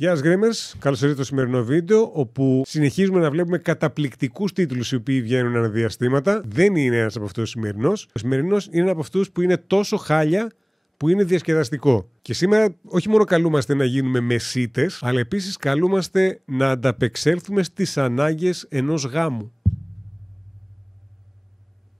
Γεια σας, Γκρέμερς. Καλώς ήρθατε στο σημερινό βίντεο, όπου συνεχίζουμε να βλέπουμε καταπληκτικούς τίτλους οι οποίοι βγαίνουν αναδιαστήματα. Δεν είναι ένας από αυτούς ο σημερινός. Ο σημερινός είναι ένας από αυτούς που είναι τόσο χάλια που είναι διασκεδαστικό. Και σήμερα όχι μόνο καλούμαστε να γίνουμε μεσίτες, αλλά επίσης καλούμαστε να ανταπεξέλθουμε στις ανάγκες ενός γάμου.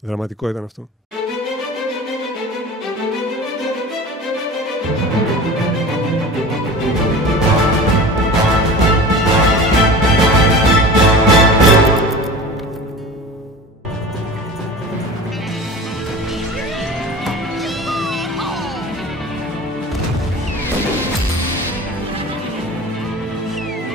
Δραματικό ήταν αυτό.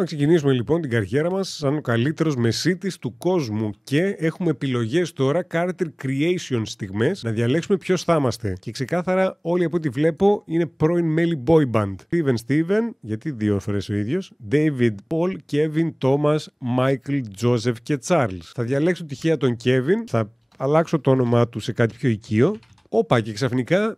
Να ξεκινήσουμε λοιπόν την καριέρα μας σαν ο καλύτερος μεσίτης του κόσμου και έχουμε επιλογές τώρα character creation στιγμές να διαλέξουμε ποιος θα είμαστε. Και ξεκάθαρα όλοι από ό,τι βλέπω είναι πρώην μέλη boy band. Steven Steven, γιατί δύο φορές ο ίδιος, David, Paul, Kevin, Thomas, Michael, Joseph και Charles. Θα διαλέξω τυχαία τον Kevin, θα αλλάξω το όνομά του σε κάτι πιο οικείο Όπα και ξαφνικά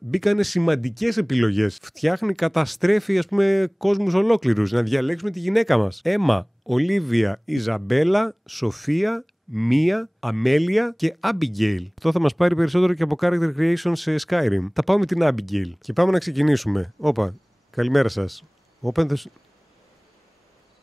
μπήκανε σημαντικές επιλογές. Φτιάχνει, καταστρέφει ας πούμε κόσμους ολόκληρους. Να διαλέξουμε τη γυναίκα μας. Έμα, Ολίβια, Ιζαμπέλα, Σοφία, Μία, Αμέλεια και Abigail. Αυτό θα μας πάρει περισσότερο και από character creation σε Skyrim. Θα πάμε με την Abigail και πάμε να ξεκινήσουμε. Όπα, καλημέρα σας. Open the...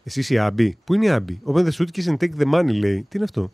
Εσύ είσαι η Abby. Πού είναι η Abby. Open the suitcase and take the money, λέει. Τι είναι αυτό;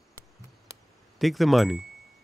Take the money.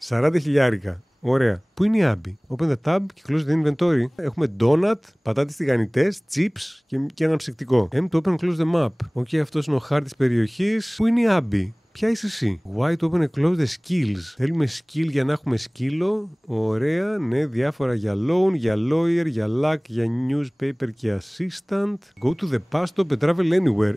40 χιλιάρικα. Ωραία. Πού είναι η Abby; Open the tab και close the inventory. Έχουμε donut, πατάτες τηγανιτές, chips και, και ένα αναψυκτικό. M to open close the map. OK, okay, αυτός είναι ο χάρτης περιοχής. Πού είναι η Abby; Ποια είσαι εσύ; Y to open and close the skills. Θέλουμε skill για να έχουμε σκύλο. Ωραία, ναι, διάφορα για loan, για lawyer, για luck, για newspaper και assistant. Go to the past stop and travel anywhere.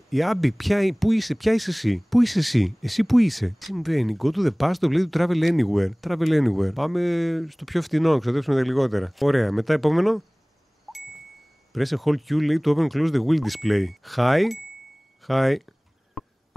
Η Άμπη, ποια, πού είσαι, ποια είσαι εσύ; Πού είσαι εσύ, εσύ πού είσαι; Τι συμβαίνει; Go to the past stop λέει to travel anywhere. Travel anywhere. Πάμε στο πιο φθηνό, να ξοδέψουμε τα λιγότερα. Ωραία, μετά επόμενο. Press a hold Q λέει to open and close the wheel display. Hi. Hi.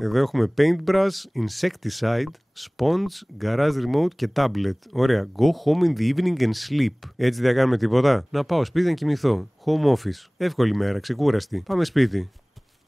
Εδώ έχουμε paintbrush, insecticide, sponge, garage remote και tablet. Ωραία. Go home in the evening and sleep. Έτσι δεν κάνουμε τίποτα; Να πάω σπίτι να κοιμηθώ. Home office. Εύκολη μέρα, ξεκούραστη. Πάμε σπίτι.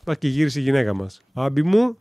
Πας και γύρισε η γυναίκα μας. Άμπι μου.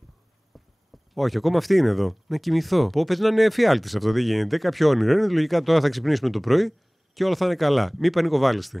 Όχι, ακόμα αυτή είναι εδώ. Να κοιμηθώ. Πω, πες να είναι εφιάλτης αυτό, δεν γίνεται. Κάποιο όνειρο είναι. Λογικά τώρα θα ξυπνήσουμε το πρωί και όλα θα είναι καλά. Μην πανικοβάλλεστε.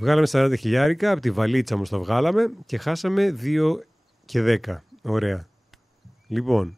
Βγάλαμε 40 χιλιάρικα, από τη βαλίτσα μου τα βγάλαμε και χάσαμε 2 και 10. Ωραία. Λοιπόν,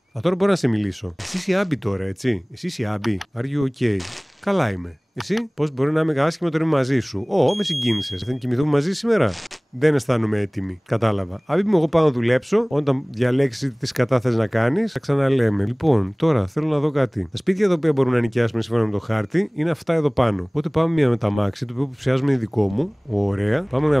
α, τώρα μπορώ να σε μιλήσω. Εσύ είσαι άμπι τώρα, έτσι; Εσύ είσαι άμπι. Are you okay? Καλά είμαι. Εσύ, πώς μπορεί να είμαι άσχημα τώρα μαζί σου; Ω, με συγκίνησες. Δεν κοιμηθούμε μαζί σήμερα; Δεν αισθάνομαι έτοιμη. Κατάλαβα. Αν μου, εγώ πάω να δουλέψω, όταν διαλέξεις τι κατά θες να κάνεις, θα ξαναλέμε. Λοιπόν, τώρα θέλω να δω κάτι. Τα σπίτια τα οποία μπορούμε να νοικιάσουμε σύμφωνα με το χάρτη είναι αυτά εδώ πάνω. Οπότε πάμε μία με τα μάξι, το οποίο ψιάζουμε δικό μου. Ωραία. Πάμε να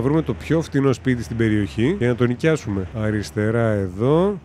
βρούμε το πιο φτηνό σπίτι στην περιοχή για να το νοικιάσουμε. Αριστερά εδώ.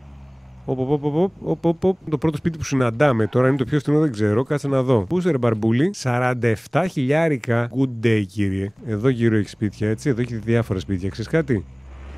Το πρώτο σπίτι που συναντάμε τώρα είναι το πιο φθηνό, δεν ξέρω. Κάτσε να δω. Πού είσαι, μπαρμπούλι. 47 χιλιάρικα. Good day, κύριε. Εδώ γύρω έχει σπίτια, έτσι. Εδώ έχει διάφορα σπίτια. Ξέρεις κάτι;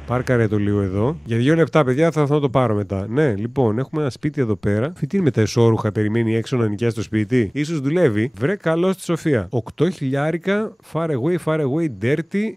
Πάρκαρε το λίγο εδώ. Για δύο λεπτά, παιδιά, θα, θα το πάρω μετά. Ναι, λοιπόν, έχουμε ένα σπίτι εδώ πέρα. Φοιτή με τα εσόρουχα, περιμένει έξω να νοικιάσει το σπίτι. σω δουλεύει. Βρε καλός στη Σοφία. 8 χιλιάρικα, far away, far away, dirty,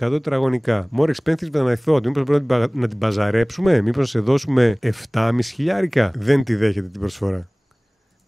100 τετραγωνικά. More expensive than I thought. Μήπως πρέπει να την παζαρέψουμε, Μήπως να σε δώσουμε 7,5 χιλιάρικα. Δεν τη δέχεται την προσφορά.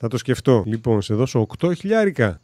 Θα το σκεφτώ. Λοιπόν, σε δώσω 8 χιλιάρικα.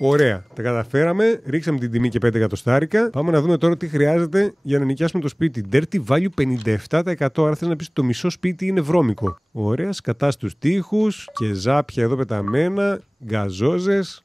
Ωραία. Τα καταφέραμε. Ρίξαμε την τιμή και 5 εκατοστάρικα. Πάμε να δούμε τώρα τι χρειάζεται για να νοικιάσουμε το σπίτι. Dirty value 57%. Άρα θες να πεις το μισό σπίτι είναι βρώμικο. Ωραία. Σκατάς στου τοίχους και ζάπια εδώ πεταμένα. Γκαζόζες.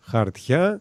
Χαρτιά.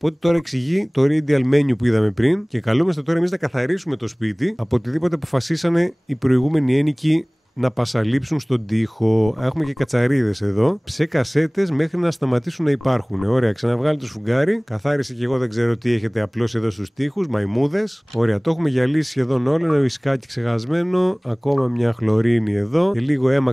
Οπότε τώρα εξηγεί το radial menu που είδαμε πριν και καλούμαστε τώρα εμείς να καθαρίσουμε το σπίτι από οτιδήποτε αποφασίσανε οι προηγούμενοι ένοικοι να πασαλείψουν στον τοίχο. Έχουμε και κατσαρίδες εδώ. Ψε κασέτες μέχρι να σταματήσουν να υπάρχουν. Ωραία, ξαναβγάλει το σφουγγάρι. Καθάρισε και εγώ δεν ξέρω τι έχετε απλώσει εδώ στους τοίχους. Μαϊμούδες. Ωραία, το έχουμε γυαλίσει σχεδόν όλο. Ένα βισκάκι ξεχασμένο. Ακόμα μια χλωρίνη εδώ. Και λίγο αίμα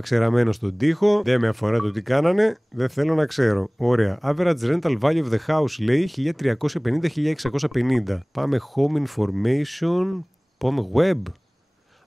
ξεραμένο στον τοίχο. Δεν με αφορά το τι κάνανε. Δεν θέλω να ξέρω. Ωραία. Average rental value of the house λέει 1350-1650. Πάμε home information. Πάμε web.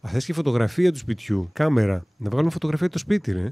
Α, θες και φωτογραφία του σπιτιού. Κάμερα. Να βγάλουμε φωτογραφία του σπίτι, ρε.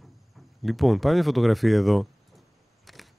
Λοιπόν, πάμε μια φωτογραφία εδώ.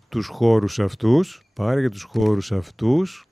Τους χώρους αυτούς. Πάρε για τους χώρους αυτούς.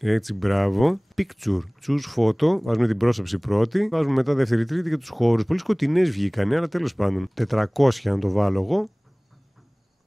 Έτσι, μπράβο. Picture. Choose photo. Βάζουμε την πρόσωψη πρώτη. Βάζουμε μετά δεύτερη, τρίτη και τους χώρους. Πολύ σκοτεινές βγήκανε, αλλά τέλος πάντων. 400 να το βάλω εγώ.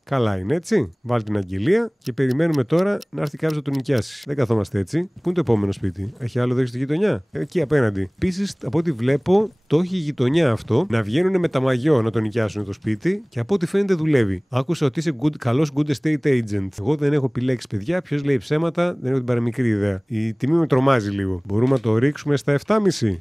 Καλά είναι έτσι. Βάλει την αγγελία και περιμένουμε τώρα να έρθει κάποιος να τον νοικιάσει. Δεν καθόμαστε έτσι. Πού είναι το επόμενο σπίτι, Έχει άλλο δέξι στη γειτονιά; Εκεί απέναντι. Επίσης, από ό,τι βλέπω, το έχει η γειτονιά αυτό να βγαίνουν με τα μαγιό να τον νοικιάσουν το σπίτι και από ό,τι φαίνεται δουλεύει. Άκουσα ότι είσαι good, καλός good estate agent. Εγώ δεν έχω επιλέξει παιδιά. Ποιος λέει ψέματα, δεν έχω την παραμικρή ιδέα. Η τιμή με τρομάζει λίγο. Μπορούμε να το ρίξουμε στα 7,5.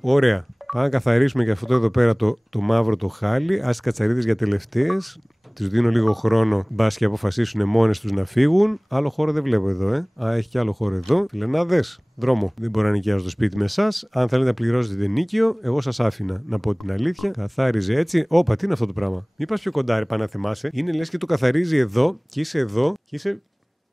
Ωραία. Πάμε να καθαρίσουμε και αυτό εδώ πέρα το, το μαύρο το χάλι. Α κατσαρίδες για τελευταίες. Τους δίνω λίγο χρόνο, μπα και αποφασίσουν μόνες τους να φύγουν. Άλλο χώρο δεν βλέπω εδώ, ε. Α, έχει και άλλο χώρο εδώ. Φιλενάδε, δρόμο. Δεν μπορώ να νοικιάσω το σπίτι με εσάς. Αν θέλετε να πληρώσετε νίκιο, εγώ σας άφηνα να πω την αλήθεια. Καθάριζε έτσι. Όπα, τι είναι αυτό το πράγμα; Μην πας πιο κοντά, ρε, πάνε να θυμάσαι. Είναι λες και το καθαρίζει εδώ και είσαι εδώ και είσαι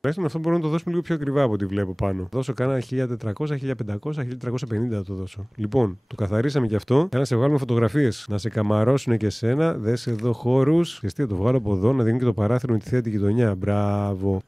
Τουλάχιστον αυτό μπορούμε να το δώσουμε λίγο πιο ακριβά από ό,τι βλέπω πάνω. Δώσω κάνα 1400, 1500, 1350 θα το δώσω. Λοιπόν, το καθαρίσαμε και αυτό. Ένα να σε βγάλουμε φωτογραφίες. Να σε καμαρώσουν και σένα. Δες εδώ χώρους. Και τι, το βγάλω από εδώ να δίνει και το παράθυρο με τη θέα τη γειτονιά. Μπράβο.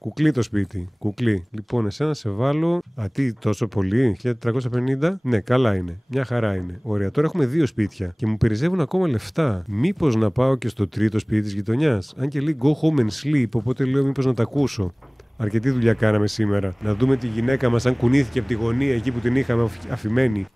Κουκλί το σπίτι. Κουκλί. Λοιπόν, εσένα σε βάλω. Α, τι τόσο πολύ, 1450. Ναι, καλά είναι. Μια χαρά είναι. Ωραία. Τώρα έχουμε δύο σπίτια και μου περισσεύουν ακόμα λεφτά. Μήπως να πάω και στο τρίτο σπίτι της γειτονιάς; Αν και λέει go home and sleep, οπότε λέω μήπως να τα ακούσω. Αρκετή δουλειά κάναμε σήμερα. Να δούμε τη γυναίκα μας αν κουνήθηκε από τη γωνία εκεί που την είχαμε αφημένη.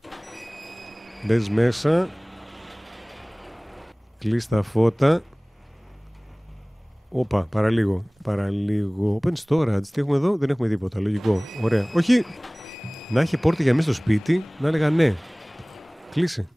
Μπες μέσα. Κλείς τα φώτα. Όπα, παραλίγο. Παραλίγο. Open storage. Τι έχουμε εδώ, δεν έχουμε τίποτα. Λογικό. Ωραία. Όχι. Να έχει πόρτα για μέσα στο σπίτι, να έλεγα ναι. Κλείσε.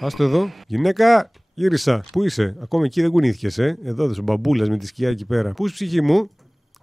Άστο εδώ. Γυναίκα, γύρισα. Πού είσαι, ακόμα εκεί δεν κουνήθηκες, ε. Εδώ δεν μπαμπούλας με τη σκιά εκεί πέρα. Πού ψυχή μου,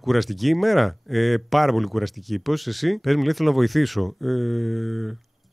Κουραστική ημέρα. Ε, πάρα πολύ κουραστική. Πώς εσύ, πες μου, λέει, θέλω να βοηθήσω. Ε,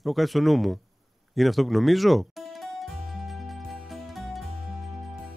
έχω κάτι στο νου μου. Είναι αυτό που νομίζω;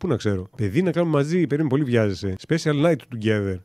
Πού να ξέρω. Παιδί να κάνουμε μαζί, περίμενε πολύ βιάζεσαι. Special night together.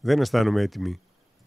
Δεν αισθάνομαι έτοιμη.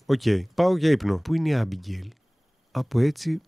OK, okay. πάω για ύπνο. Πού είναι η Abigail. Από έτσι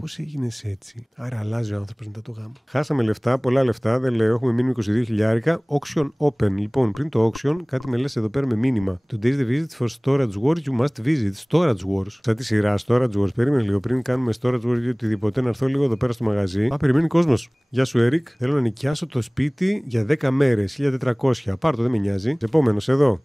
Πώς έγινε έτσι; Άρα αλλάζει ο άνθρωπος μετά το γάμο. Χάσαμε λεφτά, πολλά λεφτά, δεν λέω. Έχουμε μείνει 22 χιλιάρικα. Auction open. Λοιπόν, πριν το auction, κάτι με λες εδώ πέρα με μήνυμα. Today's the visit for storage wars you must visit. Storage wars. Σαν τη σειρά storage wars. Περίμενε λίγο πριν κάνουμε storage wars ή οτιδήποτε να έρθω λίγο εδώ πέρα στο μαγαζί. Α, περιμένει κόσμος. Γεια σου, Eric. Θέλω να νοικιάσω το σπίτι για 10 μέρες. 1400. Πάρτο, δεν με νοιάζει. Επόμενος εδώ.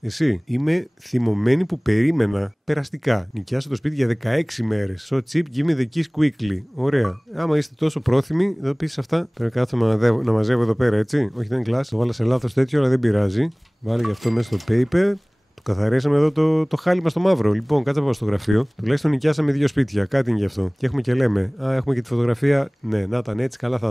Εσύ. Είμαι θυμωμένη που περίμενα περαστικά. Νοικιάσω το σπίτι για 16 μέρες. So cheap, give me the keys quickly. Ωραία. Άμα είστε τόσο πρόθυμοι, εδώ πεις αυτά. Πρέπει να κάθομαι να, να μαζεύω εδώ πέρα, έτσι. Όχι, δεν είναι κλάσ. Το βάλα σε λάθος τέτοιο, αλλά δεν πειράζει. Βάλε γι' αυτό μέσα στο paper. Το καθαρίσαμε εδώ το, το χάλιμα στο μαύρο. Λοιπόν, κάτσε από στο γραφείο. Τουλάχιστον νοικιάσαμε δύο σπίτια. Κάτι είναι γι' αυτό. Και έχουμε και λέμε. Α, έχουμε και τη φωτογραφία. Ναι, να ήταν έτσι, καλά θα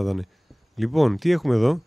ήταν. Λοιπόν, τι έχουμε εδώ;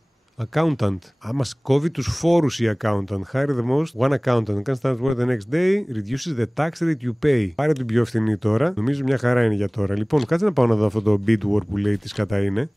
Accountant. Άμα κόβει τους φόρους η accountant. Hire the most one accountant. Can start work the next day. Reduces the tax rate you pay. Πάρε την πιο φθηνή τώρα. Νομίζω μια χαρά είναι για τώρα. Λοιπόν, κάτσε να πάω να δω αυτό το bid war που λέει τι κατά είναι.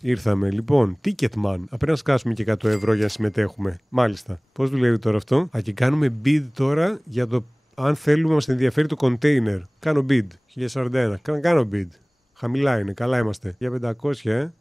Ήρθαμε. Λοιπόν, Ticketman. Απ' να σκάσουμε και 100 ευρώ για να συμμετέχουμε. Μάλιστα. Πώς δουλεύει τώρα αυτό; Α, και κάνουμε bid τώρα για το αν θέλουμε, μας ενδιαφέρει το container. Κάνω bid. 1041. Κάνω, κάνω bid. Χαμηλά είναι. Καλά είμαστε. Για 500, ε.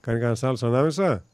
Κάνει κανένας άλλος ανάμεσα;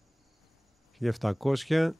1700.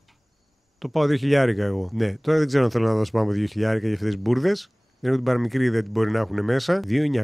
Το πάω 2.000 εγώ. Ναι, τώρα δεν ξέρω αν θέλω να δώσω πάνω από 2.000 για αυτές τις μπουρδες. Δεν έχω την παραμικρή ιδέα τι μπορεί να έχουν μέσα.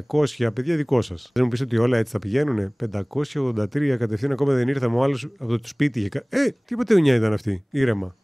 2.900, παιδιά δικό σας. Δεν μου πεις ότι όλα έτσι θα πηγαίνουν. 583 κατευθείαν ακόμα δεν ήρθαμε. Ο άλλος από το σπίτι είχε. Ε, τι πατεωνιά ήταν αυτή. Ήρεμα.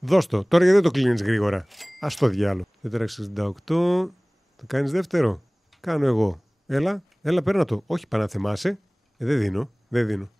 Δώσ' το. Τώρα γιατί δεν το κλείνεις γρήγορα; Α το διάλο. 468. Το κάνεις δεύτερο; Κάνω εγώ. Έλα, έλα, παίρνα το. Όχι, παναθεμάσαι. Ε, δεν δίνω. Δεν δίνω.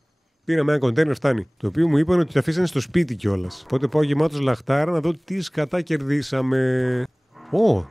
Πήραμε ένα κοντέινερ, φτάνει. Το οποίο μου είπαν ότι το αφήσανε στο σπίτι κιόλας. Οπότε πάω γεμάτος λαχτάρα να δω τι σκατά κερδίσαμε. Ω!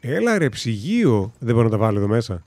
Έλα ρε, ψυγείο. Δεν μπορώ να τα βάλω εδώ μέσα.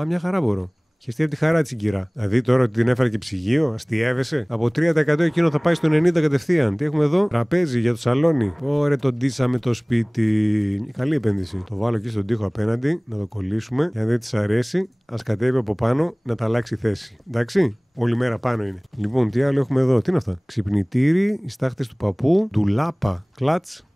Α, μια χαρά μπορώ. Χεστεί από τη χαρά τη κυρία. Δηλαδή τώρα ότι την έφερε και ψυγείο, αστείευεσαι. Από 3% εκείνο θα πάει στο 90% κατευθείαν. Τι έχουμε εδώ, τραπέζι για το σαλόνι. Ωραία, τον ντύσαμε το σπίτι. Καλή επένδυση. Το βάλω εκεί στον τοίχο απέναντι, να το κολλήσουμε. Και αν δεν της αρέσει, ας κατέβει από πάνω να τα αλλάξει θέση. Εντάξει; Όλη μέρα πάνω είναι. Λοιπόν, τι άλλο έχουμε εδώ, τι είναι αυτά; Ξυπνητήρι, οι στάχτες του παππού, ντουλάπα, κλατς.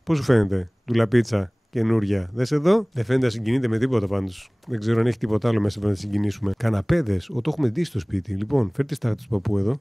Πώς σου φαίνεται, ντουλαπίτσα Καινούρια. Δες εδώ. Δεν φαίνεται να συγκινείται με τίποτα πάντως. Δεν ξέρω αν έχει τίποτα άλλο μέσα που να συγκινήσουμε. Καναπέδες. Ο, το έχουμε δει στο σπίτι. Λοιπόν, φέρτε στα του παππού εδώ.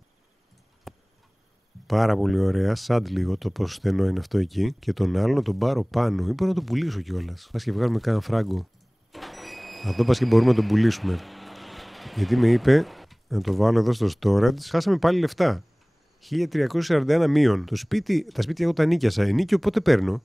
Πάρα πολύ ωραία. Σαν λίγο το πόσο στενό είναι αυτό εκεί. Και τον άλλο να τον πάρω πάνω. Ή μπορώ να τον πουλήσω κιόλας. Πας και βγάλουμε κάνα φράγκο. Αυτό πας και μπορούμε να τον πουλήσουμε. Γιατί με είπε να το βάλω εδώ στο storage. Χάσαμε πάλι λεφτά. 1341 μείον. Το σπίτι, τα σπίτια εγώ τα νίκιασα. Ενίκιο πότε παίρνω;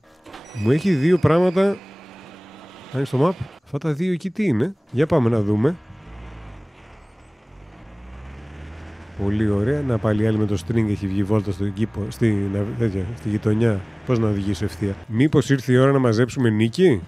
Μου έχει δύο πράγματα. Αν στο map. Αυτά τα δύο εκεί τι είναι; Για πάμε να δούμε. Πολύ ωραία. Να πάλι άλλη με το string έχει βγει βόλτα στο κήπο, στη, τέτοια, στη γειτονιά. Πώς να οδηγήσω ευθεία. Μήπως ήρθε η ώρα να μαζέψουμε νίκη;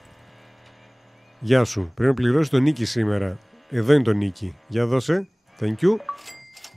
Γεια σου. Πρέπει να πληρώσεις το νίκη σήμερα. Εδώ είναι το νίκη. Για δώσε. Thank you.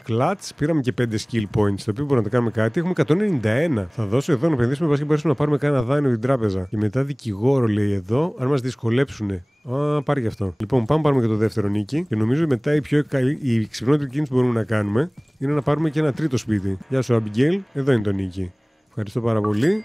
Κλατ, πήραμε και 5 skill points, το οποίο μπορούμε να το κάνουμε κάτι. Έχουμε 191. Θα δώσω εδώ να επενδύσουμε, πα και μπορέσουμε να πάρουμε κανένα δάνειο την τράπεζα. Και μετά δικηγόρο λέει εδώ, αν μας δυσκολέψουν. Α, πάρει και αυτό. Λοιπόν, πάμε πάρουμε και το δεύτερο νίκη. Και νομίζω μετά η πιο καλή, η ξυπνότερη κίνηση που μπορούμε να κάνουμε είναι να πάρουμε και ένα τρίτο σπίτι. Γεια σου, Abigail. Εδώ είναι το νίκη. Ευχαριστώ πάρα πολύ.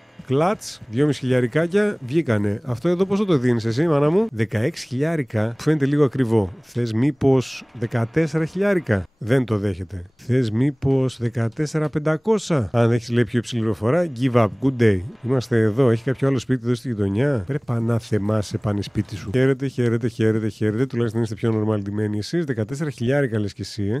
Κλατς, 2,5 χιλιαρικάκια βγήκανε. Αυτό εδώ πόσο το δίνεις εσύ, μάνα μου; 16 χιλιάρικα. Φαίνεται λίγο ακριβό. Θες μήπως 14 χιλιάρικα; Δεν το δέχεται. Θες μήπως 14,500. Αν έχεις λέει πιο υψηλή φορά, give up. Good day. Είμαστε εδώ. Έχει κάποιο άλλο σπίτι εδώ στη γειτονιά; Πρέπει να θεμάσαι πάνε σπίτι σου. Χαίρετε, χαίρετε, χαίρετε, χαίρετε. Τουλάχιστον είστε πιο normal ντυμένοι εσείς. 14 χιλιάρικα λες και εσύ. Ε.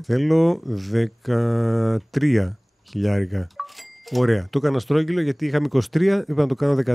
Θέλω 13 χιλιάρικα. Ωραία. Το έκανα στρόγγυλο γιατί είχαμε 23, είπα να το κάνω 13.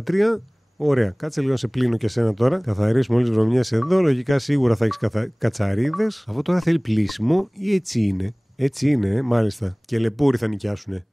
Ωραία. Κάτσε λίγο να σε πλύνω και σένα τώρα. Καθαρίσουμε όλε τι βρωμιέ εδώ. Λογικά σίγουρα θα έχεις καθα... κατσαρίδες. Αυτό τώρα θέλει πλήσιμο ή έτσι είναι; Έτσι είναι, ε, μάλιστα. Και λεπούρι θα νοικιάσουνε.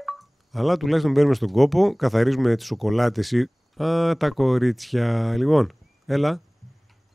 Αλλά τουλάχιστον μπαίνουμε στον κόπο, καθαρίζουμε τις σοκολάτες ή. Α, τα κορίτσια. Λοιπόν, έλα.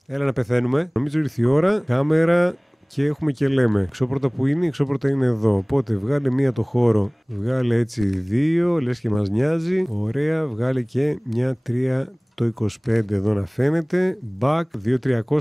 Έλα να πεθαίνουμε. Νομίζω ήρθε η ώρα. Κάμερα και έχουμε και λέμε. Εξώπορτα που είναι, εξώπορτα είναι εδώ. Οπότε βγάλε μία το χώρο. Βγάλε έτσι δύο, λες και μας νοιάζει. Ωραία, βγάλε και μια τρία το 25 εδώ να φαίνεται. Back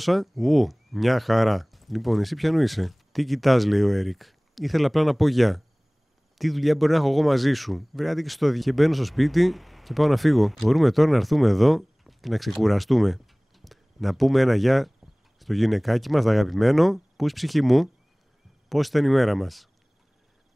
2300. Ου, μια χαρά. Λοιπόν, εσύ ποιανού είσαι; Τι κοιτάς, λέει ο Έρικ; Ήθελα απλά να πω γεια. Τι δουλειά μπορεί να έχω εγώ μαζί σου; Βρέατε και στο και μπαίνω στο σπίτι και πάω να φύγω. Μπορούμε τώρα να έρθουμε εδώ και να ξεκουραστούμε. Να πούμε ένα γεια στο γυναικάκι μας, το αγαπημένο, Πού ψυχή μου, πώς ήταν η μέρα μας.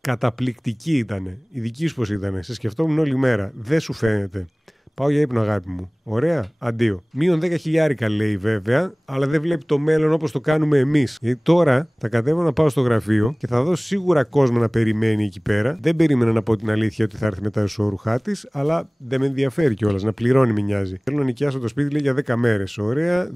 Καταπληκτική ήταν. Η δική σου πώς ήταν. Σε σκεφτόμουν όλη μέρα. Δεν σου φαίνεται. Πάω για ύπνο, αγάπη μου. Ωραία, αντίο. Μείον 10 χιλιάρικα λέει βέβαια, αλλά δεν βλέπει το μέλλον όπως το κάνουμε εμείς. Γιατί τώρα θα κατέβω να πάω στο γραφείο και θα δω σίγουρα κόσμο να περιμένει εκεί πέρα. Δεν περίμενα να πω την αλήθεια ότι θα έρθει μετά ο σώρουχά τη, αλλά δεν με ενδιαφέρει κιόλας να πληρώνει, με νοιάζει. Θέλω να νοικιάσω το σπίτι λέει για 10 μέρες. Ωραία,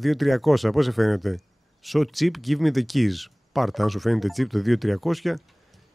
2-300. Πώς σε φαίνεται; So cheap, give me the keys. Πάρτα, αν σου φαίνεται cheap το 2300.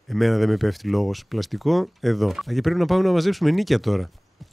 Εμένα δεν με πέφτει λόγος. Πλαστικό, εδώ. Α, και πρέπει να πάμε να μαζέψουμε νίκια τώρα.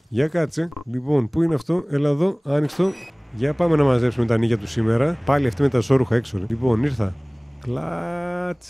Για κάτσε. Λοιπόν, πού είναι αυτό, έλα εδώ, άνοιξτο. Για πάμε να μαζέψουμε τα νίκια του σήμερα. Πάλι αυτή με τα σόρουχα έξω. Λοιπόν, ήρθα. Κλατ.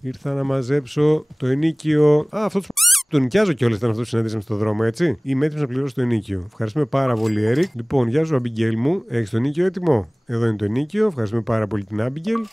Ήρθα να μαζέψω το ενίκιο. Α, αυτό τον νοικιάζω κιόλας ήταν αυτό που συναντήσαμε στον δρόμο, έτσι. Είμαι έτοιμος να πληρώσω το ενίκιο. Ευχαριστούμε πάρα πολύ, Έρικ. Λοιπόν, γεια σου, Αμπιγγέλ μου. Έχεις το νίκιο έτοιμο; Εδώ είναι το ενίκιο. Ευχαριστούμε πάρα πολύ την Αμπιγγέλ.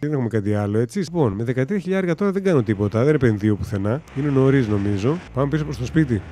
Δεν έχουμε κάτι άλλο, έτσι. Λοιπόν, με 13.000 τώρα δεν κάνω τίποτα. Δεν επενδύω πουθενά. Είναι νωρίς, νομίζω. Πάμε πίσω προς το σπίτι.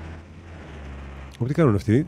Ω, τι κάνουν αυτοί;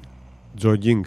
Jogging.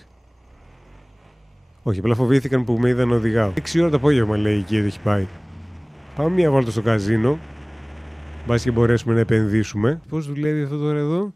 Όχι, απλά φοβήθηκαν που με είδαν να οδηγάω. 6 ώρα το απόγευμα λέει εκεί έχει πάει. Πάμε μια βόλτα στο καζίνο. Μπας και μπορέσουμε να επενδύσουμε. Πώς δουλεύει αυτό τώρα εδώ;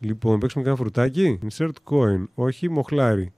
Λοιπόν, παίξουμε κανένα φρουτάκι. Insert coin. Όχι, μοχλάρι.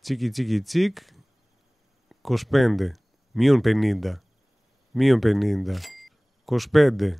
Τσίκι τσίκι τσίκ. 25. Μείον 50. Μείον 50. 25.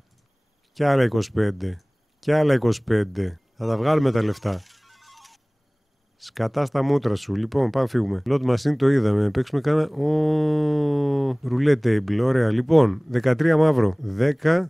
Και άλλα 25. Και άλλα 25. Θα τα βγάλουμε τα λεφτά. Σκατά στα μούτρα σου. Λοιπόν, πάμε φύγουμε. Lot machine το είδαμε. Παίξουμε κάνα. Ο... Roulette table. Ωραία. Λοιπόν, 13 μαύρο. 10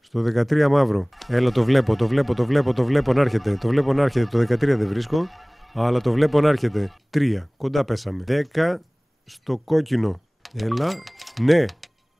στο 13 μαύρο. Έλα, το βλέπω, το βλέπω, το βλέπω, το βλέπω να έρχεται. Το βλέπω να έρχεται. Το 13 δεν βρίσκω. Αλλά το βλέπω να έρχεται. 3. Κοντά πέσαμε. 10 στο κόκκινο. Έλα. Ναι.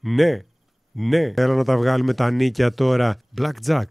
Ναι. Ναι. Έλα να τα βγάλουμε τα νίκια τώρα. Blackjack.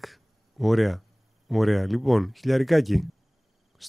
Ωραία. Ωραία. Λοιπόν, χιλιαρικάκι.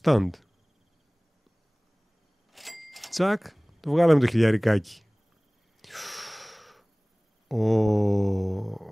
Stand. Τσακ. Το βγάλαμε το χιλιαρικάκι. Ο...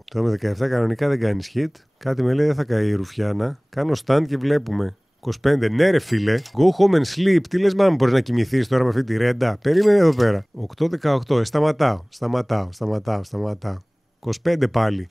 Τώρα με 17 κανονικά δεν κάνει hit. Κάτι με λέει δεν θα καεί η ρουφιάνα. Κάνω stand και βλέπουμε. 25. Ναι, ρε φίλε. Go home and sleep. Τι λες, μάμα, μπορείς να κοιμηθείς τώρα με αυτή τη ρέντα; Περίμενε εδώ πέρα. 8-18. Ε, σταματάω. Σταματάω. Σταματάω. Σταματάω. 25 πάλι.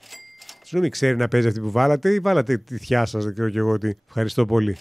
Συγγνώμη, ξέρει να παίζει αυτή που βάλατε ή βάλατε τη θιά σας, δεν ξέρω κι εγώ τι. Ευχαριστώ πολύ.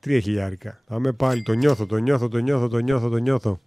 Τρία χιλιάρικα. Πάμε πάλι. Το νιώθω, το νιώθω, το νιώθω, το νιώθω, το νιώθω.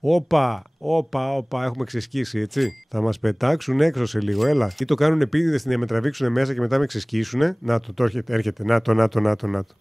Όπα, όπα, όπα, έχουμε ξεσκίσει, έτσι. Θα μας πετάξουν έξω σε λίγο, έλα. Ή το κάνουν επίτηδες στην με τραβήξουν μέσα και μετά με ξεσκίσουν. Να το, το έρχεται, έρχεται. Να το, να το, να το, να το.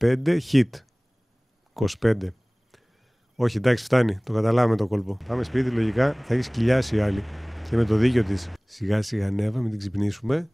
15, hit. 25. Όχι, εντάξει, φτάνει. Το καταλάβαμε το κόλπο. Πάμε σπίτι, λογικά θα έχεις κοιλιάσει η άλλη. Και με το δίκιο της. Σιγά σιγά νεύα, μην την ξυπνήσουμε.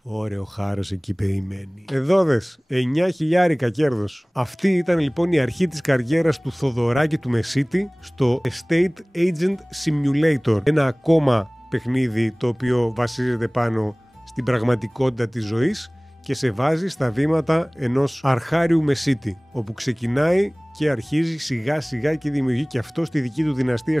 Ωραίο χάρος εκεί περιμένει. Εδώ δες, 9 χιλιάρικα κέρδος. Αυτή ήταν λοιπόν η αρχή της καριέρας του Θοδωράκη του Μεσίτη στο Estate Agent Simulator. Ένα ακόμα παιχνίδι το οποίο βασίζεται πάνω στην πραγματικότητα της ζωής και σε βάζει στα βήματα ενός αρχάριου Μεσίτη, όπου ξεκινάει και αρχίζει σιγά σιγά και δημιουργεί και αυτό στη δική του δυναστεία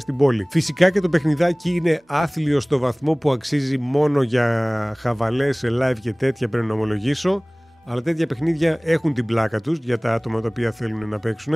στην πόλη. Φυσικά και το παιχνιδάκι είναι άθλιο στο βαθμό που αξίζει μόνο για χαβαλές σε live και τέτοια πρέπει να ομολογήσω. Αλλά τέτοια παιχνίδια έχουν την πλάκα τους για τα άτομα τα οποία θέλουν να παίξουν.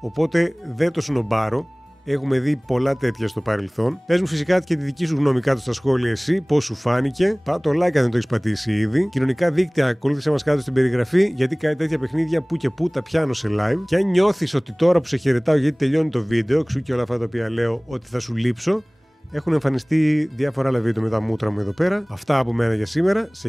Οπότε δεν το σνομπάρω. Έχουμε δει πολλά τέτοια στο παρελθόν. Πες μου φυσικά και τη δική σου γνώμη κάτω στα σχόλια εσύ, πώς σου φάνηκε. Πά το like αν δεν το έχεις πατήσει ήδη. Κοινωνικά δίκτυα, ακολούθησε μας κάτω στην περιγραφή, γιατί κάτι τέτοια παιχνίδια που και που τα πιάνω σε live. Και αν νιώθεις ότι τώρα που σε χαιρετάω, γιατί τελειώνει το βίντεο, εξού και όλα αυτά τα οποία λέω, ότι θα σου λείψω, έχουν εμφανιστεί διάφορα άλλα βίντεο με τα μούτρα μου εδώ πέρα. Αυτά από μένα για σήμερα. Σε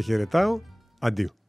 χαιρετάω. Αντίο.